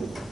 desculpa.